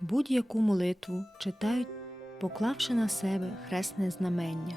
Будь-яку молитву читають, поклавши на себе хресне знамення.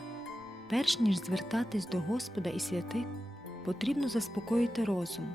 Перш ніж звертатись до Господа і святих, потрібно заспокоїти розум,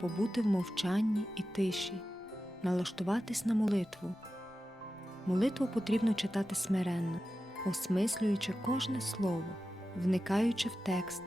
побути в мовчанні і тиші, налаштуватись на молитву. Молитву потрібно читати смиренно, осмислюючи кожне слово, вникаючи в текст,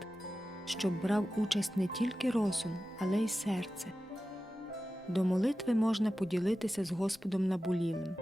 щоб брав участь не тільки розум, але й серце. До молитви можна поділитися з Господом наболілим.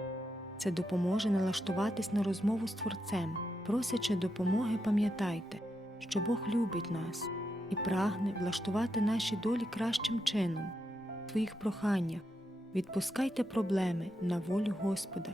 Це допоможе налаштуватись на розмову з Творцем. Просячи допомоги, пам'ятайте, що Бог любить нас і прагне влаштувати наші долі кращим чином. В своїх проханнях відпускайте проблеми на волю Господа.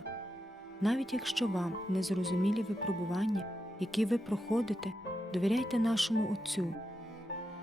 Навіть якщо вам незрозумілі випробування, які ви проходите, довіряйте нашому Отцю.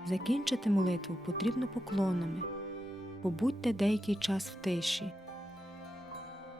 Закінчити молитву потрібно поклонами. Побудьте деякий час в тиші.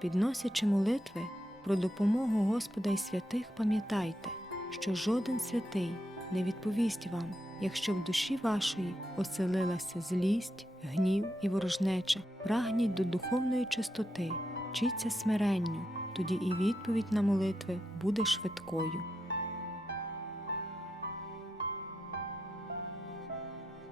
Підносячи молитви про допомогу Господа і святих, пам'ятайте, що жоден святий не відповість вам, якщо в душі вашої оселилася злість, гнів і ворожнеча, прагніть до духовної чистоти, вчіться смиренню, тоді і відповідь на молитви буде швидкою.